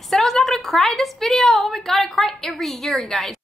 I said I was not gonna cry in this video. Oh my god, I cry every year, you guys.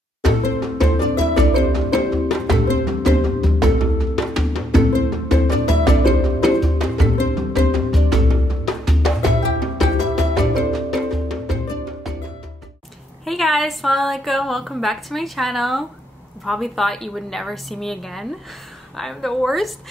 Hey guys, Assalamualaikum. Welcome back to my channel. You probably thought you would never see me again. I'm the worst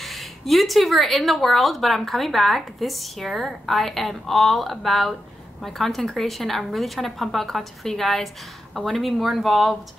YouTuber in the world, but I'm coming back this year. I am all about my content creation. I'm really trying to pump out content for you guys. I want to be more involved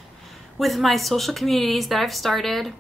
with my social communities that I've started.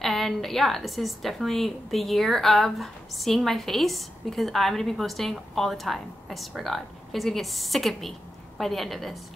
And yeah, this is definitely the year of seeing my face because I'm going to be posting all the time. I swear to God. You guys going to get sick of me by the end of this.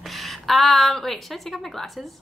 Um, wait, should I take off my glasses?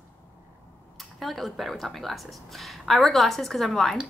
I feel like I look better without my glasses. I wear glasses because I'm blind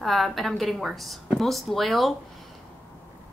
um, and I'm getting worse. Most loyal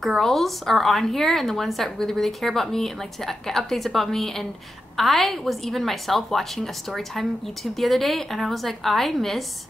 girls are on here and the ones that really really care about me and like to get updates about me and I was even myself watching a storytime YouTube the other day and I was like I miss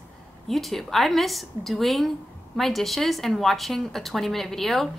YouTube. I miss doing my dishes and watching a 20 minute video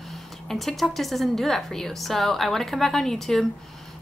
and TikTok just doesn't do that for you. So I want to come back on YouTube.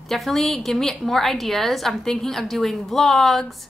Definitely give me more ideas. I'm thinking of doing vlogs.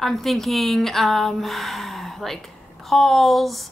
I'm thinking um, like hauls,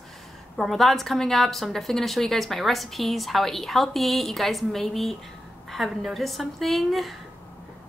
Ramadan's coming up, so I'm definitely going to show you guys my recipes, how I eat healthy. You guys maybe have noticed something,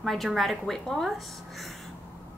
my dramatic weight loss.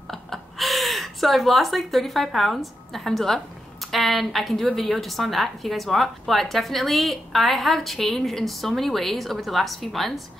so I've lost like 35 pounds, alhamdulillah and I can do a video just on that if you guys want. But definitely, I have changed in so many ways over the last few months,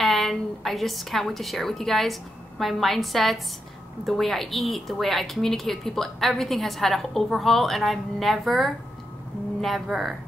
and I just can't wait to share it with you guys. My mindsets, the way I eat, the way I communicate with people, everything has had an overhaul, and I've never never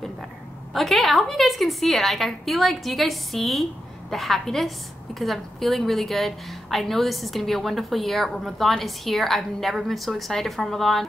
been better. Okay, I hope you guys can see it. Like, I feel like, do you guys see the happiness? Because I'm feeling really good. I know this is going to be a wonderful year. Ramadan is here. I've never been so excited for Ramadan.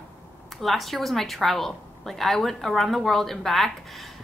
Last year was my travel. Like, I went around the world and back.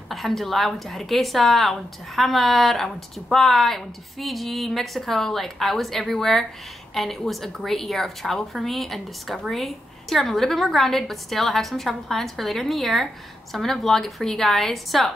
Alhamdulillah, I went to Hargeisa, I went to Hamar, I went to Dubai, I went to Fiji, Mexico. Like, I was everywhere. And it was a great year of travel for me and discovery. Here I'm a little bit more grounded, but still I have some travel plans for later in the year. So I'm gonna vlog it for you guys. So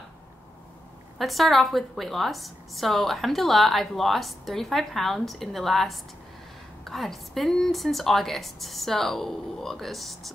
let's start off with weight loss. So alhamdulillah, I've lost 35 pounds in the last, God, it's been since August. So August,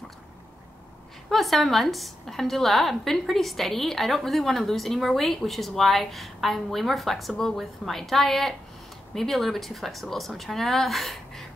about seven months alhamdulillah i've been pretty steady i don't really want to lose any more weight which is why i'm way more flexible with my diet maybe a little bit too flexible so i'm trying to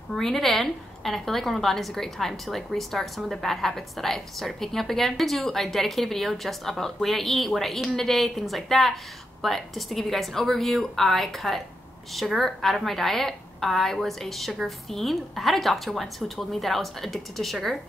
rein it in and I feel like Ramadan is a great time to like restart some of the bad habits that I've started picking up again. I'm gonna do a dedicated video just about the way I eat, what I eat in a day, things like that. But just to give you guys an overview, I cut sugar out of my diet. I was a sugar fiend. I had a doctor once who told me that I was addicted to sugar.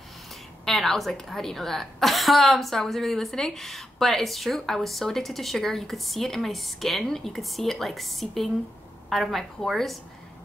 And I was like, how do you know that? um, so I wasn't really listening. But it's true, I was so addicted to sugar. You could see it in my skin. You could see it like seeping out of my pores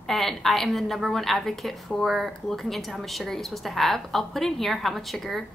and I am the number one advocate for looking into how much sugar you're supposed to have. I'll put in here how much sugar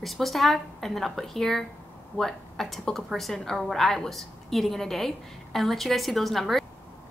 you're supposed to have and then I'll put here what a typical person or what I was eating in a day and let you guys see those numbers.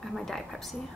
I have my Diet Pepsi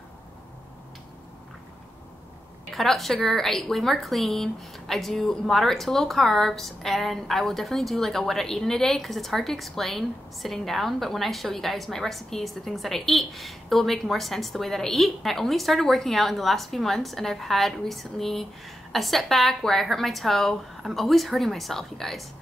cut out sugar i eat way more clean i do moderate to low carbs and i will definitely do like a what i eat in a day because it's hard to explain sitting down but when i show you guys my recipes the things that i eat it will make more sense the way that i eat. I only started working out in the last few months and i've had recently a setback where i hurt my toe. I'm always hurting myself you guys.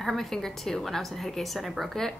I hurt my finger too when i was in Hargeisa and i broke it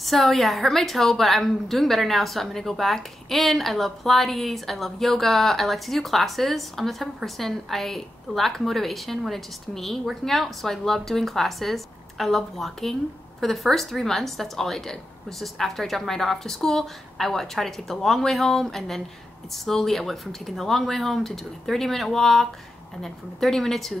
so yeah, I hurt my toe, but I'm doing better now, so I'm gonna go back in. I love Pilates, I love yoga, I like to do classes. I'm the type of person, I lack motivation when it's just me working out, so I love doing classes. I love walking. For the first three months, that's all I did. It was just after I dropped my daughter off to school, I would try to take the long way home, and then it slowly I went from taking the long way home to doing a 30 minute walk, and then from 30 minutes to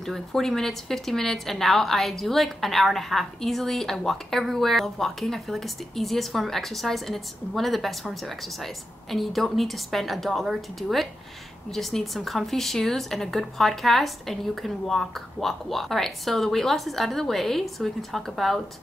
doing 40 minutes 50 minutes and now i do like an hour and a half easily. I walk everywhere. I love walking. I feel like it's the easiest form of exercise and it's one of the best forms of exercise. And you don't need to spend a dollar to do it. You just need some comfy shoes and a good podcast and you can walk walk walk. All right so the weight loss is out of the way so we can talk about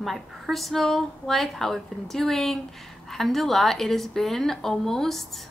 my personal life how i've been doing. Alhamdulillah it has been almost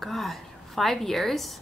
god five years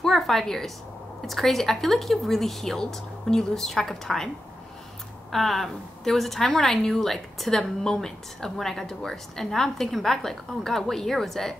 four or five years. It's crazy. I feel like you've really healed when you lose track of time. um, there was a time when I knew like to the moment of when I got divorced. And now I'm thinking back like, oh God, what year was it?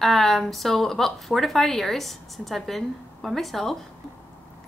Um, so about four to five years since I've been by myself.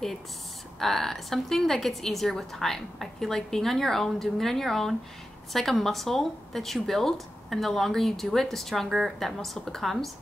It's uh, something that gets easier with time. I feel like being on your own, doing it on your own, it's like a muscle that you build. And the longer you do it, the stronger that muscle becomes.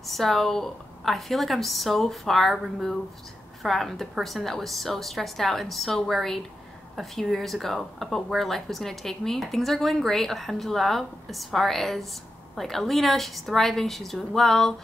So I feel like I'm so far removed from the person that was so stressed out and so worried a few years ago about where life was going to take me. Things are going great, alhamdulillah, as far as like Alina, she's thriving, she's doing well.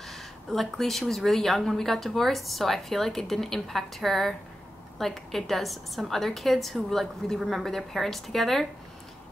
Luckily, she was really young when we got divorced, so I feel like it didn't impact her like it does some other kids who like really remember their parents together.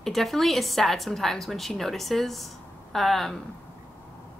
It definitely is sad sometimes when she notices um,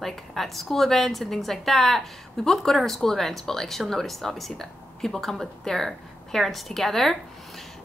like at school events and things like that. We both go to her school events, but like she'll notice obviously that people come with their parents together.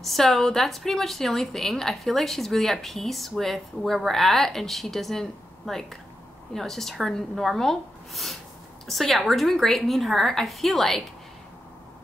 So that's pretty much the only thing. I feel like she's really at peace with where we're at and she doesn't like, you know, it's just her normal. So yeah, we're doing great, me and her. I feel like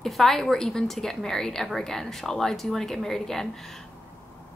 if I were even to get married ever again, inshallah, I do want to get married again.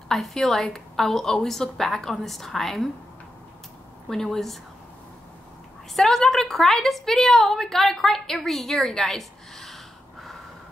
I feel like I will always look back on this time when it was I said I was not gonna cry in this video. Oh my god, I cry every year, you guys.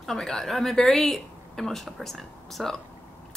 Oh my god, I'm a very emotional person. So,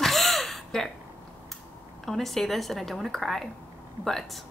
okay. I want to say this and I don't want to cry, but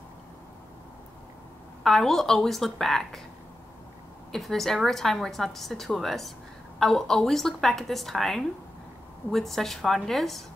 I will always look back. If there's ever a time where it's not just the two of us, I will always look back at this time with such fondness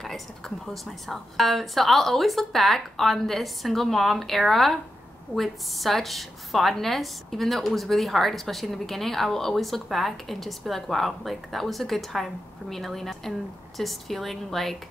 guys. I've composed myself. Uh, so I'll always look back on this single mom era with such fondness even though it was really hard especially in the beginning i will always look back and just be like wow like that was a good time for me and alina and just feeling like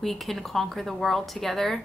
we can conquer the world together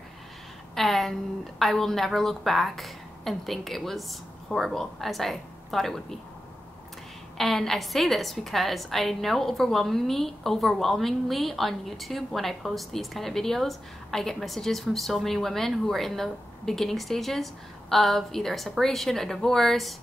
and i will never look back and think it was horrible as i thought it would be and I say this because I know overwhelmingly, overwhelmingly on YouTube when I post these kind of videos, I get messages from so many women who are in the beginning stages of either a separation, a divorce,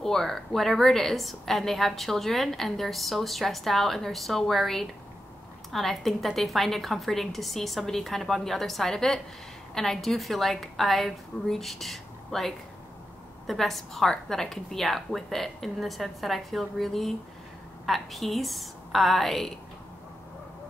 or whatever it is, and they have children and they're so stressed out and they're so worried. And I think that they find it comforting to see somebody kind of on the other side of it. And I do feel like I've reached like the best part that I could be at with it in the sense that I feel really at peace. I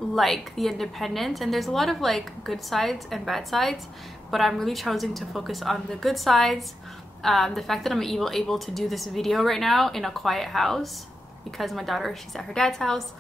like the independence and there's a lot of like good sides and bad sides but I'm really choosing to focus on the good sides. Um, the fact that I'm able, able to do this video right now in a quiet house because my daughter she's at her dad's house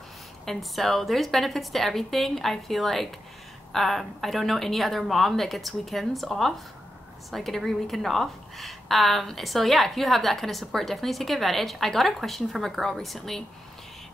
and so there's benefits to everything. I feel like um, I don't know any other mom that gets weekends off so I get every weekend off. Um, so yeah, if you have that kind of support, definitely take advantage. I got a question from a girl recently,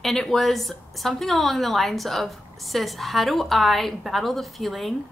and it was something along the lines of, sis, how do I battle the feeling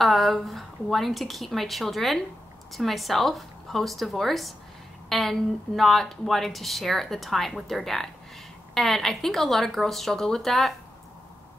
of wanting to keep my children to myself post-divorce and not wanting to share the time with their dad? And I think a lot of girls struggle with that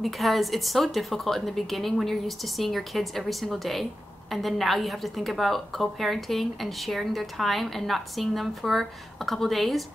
because it's so difficult in the beginning when you're used to seeing your kids every single day and then now you have to think about co-parenting and sharing their time and not seeing them for a couple days.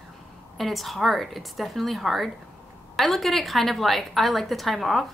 And it's hard. It's definitely hard. I look at it kind of like i like the time off.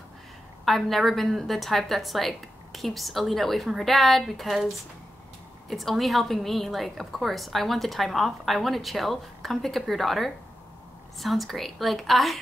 I've never been the type that's like keeps alina away from her dad because it's only helping me. Like of course i want the time off. I want to chill. Come pick up your daughter. Sounds great. Like i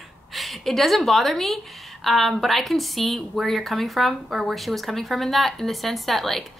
it doesn't bother me um, but i can see where you're coming from or where she was coming from in that in the sense that like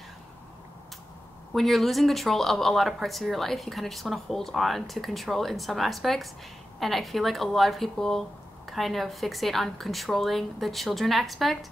when you're losing control of a lot of parts of your life, you kind of just want to hold on to control in some aspects. And I feel like a lot of people kind of fixate on controlling the children aspect.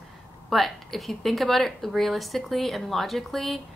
But if you think about it realistically and logically,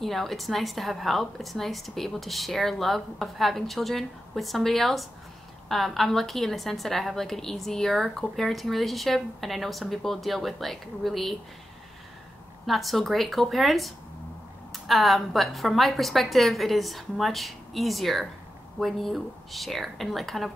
you know, it's nice to have help. It's nice to be able to share love of having children with somebody else. Um, I'm lucky in the sense that I have like an easier co-parenting relationship and I know some people deal with like really not so great co-parents um, but from my perspective, it is much easier when you share and like kind of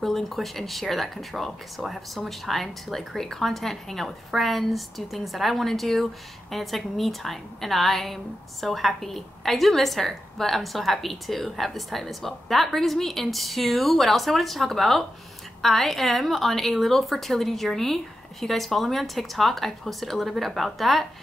relinquish and share that control. So I have so much time to like create content, hang out with friends, do things that I want to do, and it's like me time. And I'm so happy. I do miss her, but I'm so happy to have this time as well. That brings me into what else I wanted to talk about. I am on a little fertility journey. If you guys follow me on TikTok, I posted a little bit about that.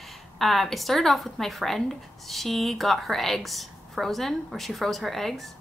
Um, it started off with my friend. She got her eggs frozen, or she froze her eggs.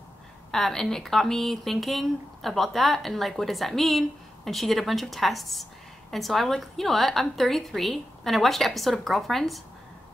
Um, and it got me thinking about that and like, what does that mean? And she did a bunch of tests. And so I'm like, you know what? I'm 33 and I watched an episode of Girlfriends.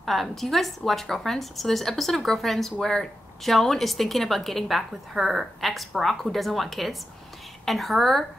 Um, do you guys watch Girlfriends? So there's an episode of Girlfriends where Joan is thinking about getting back with her ex Brock who doesn't want kids. And her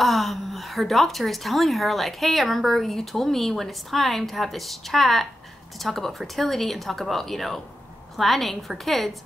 um, her doctor is telling her like, hey, I remember you told me when it's time to have this chat to talk about fertility and talk about, you know, planning for kids.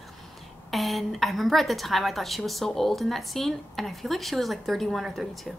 And I remember at the time I thought she was so old in that scene and I feel like she was like 31 or 32.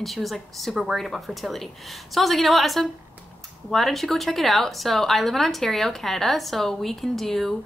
And she was like super worried about fertility. So I was like, you know what, Osob, why don't you go check it out? So I live in Ontario, Canada, so we can do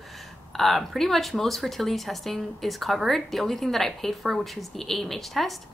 um, pretty much most fertility testing is covered. The only thing that I paid for, which was the AMH test,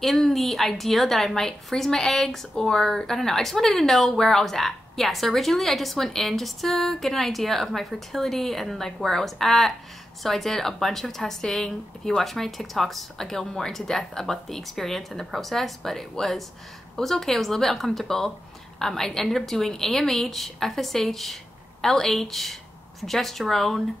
in the idea that I might freeze my eggs or I don't know. I just wanted to know where I was at. Yeah, so originally I just went in just to get an idea of my fertility and like where I was at. So I did a bunch of testing. If you watch my TikToks, I go more into depth about the experience and the process, but it was it was okay. It was a little bit uncomfortable. Um, I ended up doing AMH, FSH, LH, progesterone,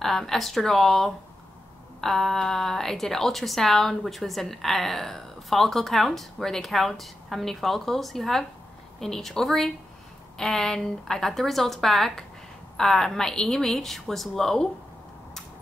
um, estradiol. Uh, I did an ultrasound, which was an uh, follicle count, where they count how many follicles you have in each ovary. And I got the results back. Uh, my AMH was low,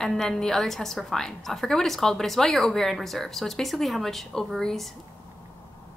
and then the other tests were fine. I forget what it's called, but it's about your ovarian reserve. So it's basically how much ovaries.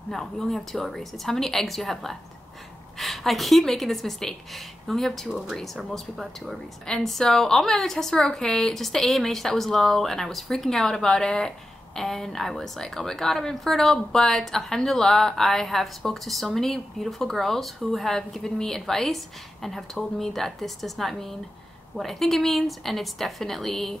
No, you only have two ovaries. It's how many eggs you have left. I keep making this mistake. You only have two ovaries, or most people have two ovaries. And so all my other tests were okay, just the AMH that was low, and I was freaking out about it. And I was like, oh my god, I'm infertile. But alhamdulillah, I have spoke to so many beautiful girls who have given me advice and have told me that this does not mean what I think it means and it's definitely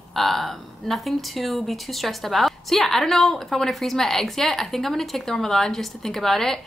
um, nothing to be too stressed about. So yeah, I don't know if I want to freeze my eggs yet. I think I'm going to take the Ramadan just to think about it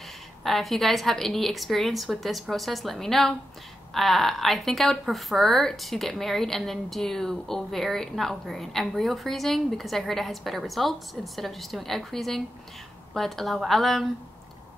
uh, if you guys have any experience with this process, let me know. Uh, I think I would prefer to get married and then do ovarian, not ovarian, embryo freezing because I heard it has better results instead of just doing egg freezing. But Allahu Alam,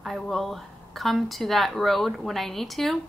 I will come to that road when I need to.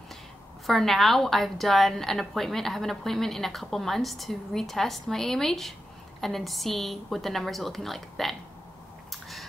For now, I've done an appointment. I have an appointment in a couple months to retest my AMH and then see what the numbers are looking like then.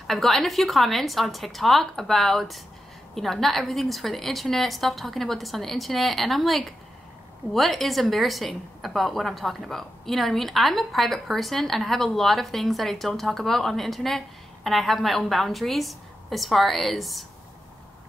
I've gotten a few comments on TikTok about you know, not everything is for the internet. Stop talking about this on the internet. And I'm like, what is embarrassing about what I'm talking about? You know what I mean? I'm a private person and I have a lot of things that I don't talk about on the internet and I have my own boundaries as far as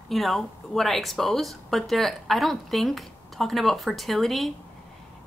you know, what I expose, but I don't think talking about fertility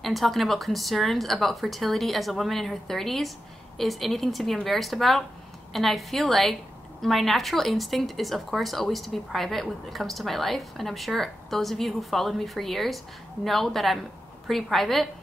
and talking about concerns about fertility as a woman in her 30s is anything to be embarrassed about. And I feel like my natural instinct is of course always to be private when it comes to my life and i'm sure those of you who followed me for years know that i'm pretty private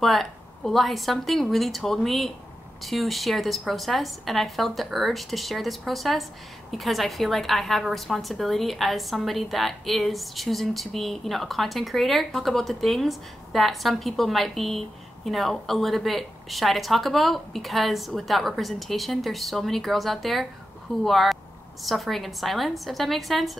but wallahi something really told me to share this process and i felt the urge to share this process because i feel like i have a responsibility as somebody that is choosing to be you know a content creator. Talk about the things that some people might be you know a little bit shy to talk about because without representation there's so many girls out there who are suffering in silence, if that makes sense.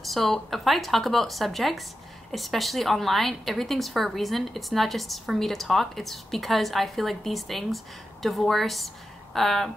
So if I talk about subjects, especially online, everything's for a reason. It's not just for me to talk, it's because I feel like these things, divorce, uh,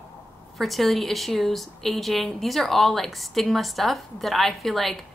fertility issues, aging, these are all like stigma stuff that I feel like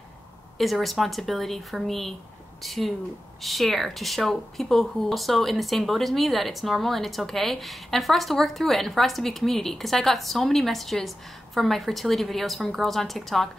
is a responsibility for me to share to show people who also in the same boat as me that it's normal and it's okay and for us to work through it and for us to be a community. Because I got so many messages from my fertility videos from girls on TikTok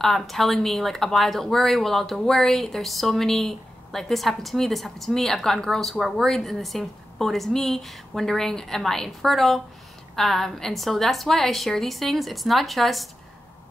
um, telling me like Abaya don't worry well don't worry. There's so many like this happened to me this happened to me. I've gotten girls who are worried in the same boat as me wondering am I infertile? Um, and so that's why I share these things. It's not just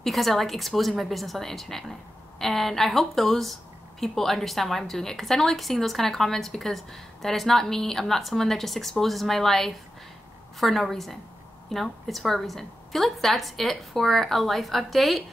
because I like exposing my business on the internet. And I hope those people understand why I'm doing it because I don't like seeing those kind of comments because that is not me. I'm not someone that just exposes my life for no reason. You know, it's for a reason. I feel like that's it for a life update.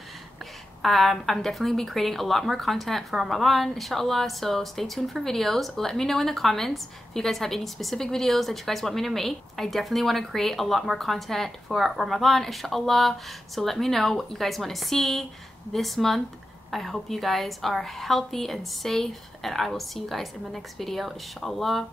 um, I'm definitely be creating a lot more content for Ramadan inshallah so stay tuned for videos let me know in the comments if you guys have any specific videos that you guys want me to make I definitely want to create a lot more content for Ramadan inshallah so let me know what you guys want to see this month I hope you guys are healthy and safe and I will see you guys in my next video inshallah.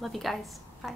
Love you guys. Bye